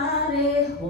sare ho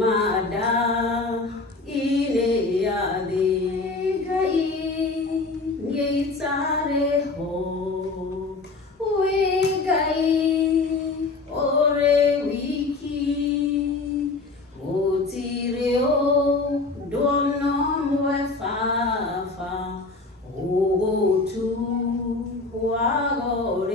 my dad.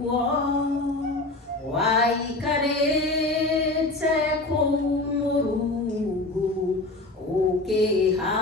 wall. Waikarete kumurugu okeha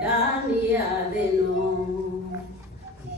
dani adeno.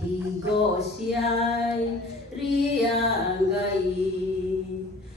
Higoshiai riangai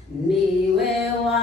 niwe wa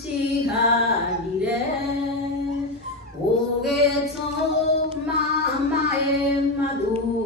shihadire. Ogeto mama ma do.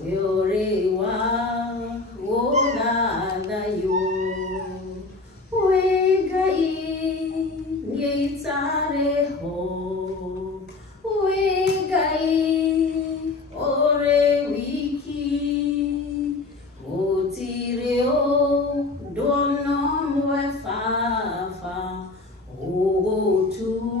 Jesus.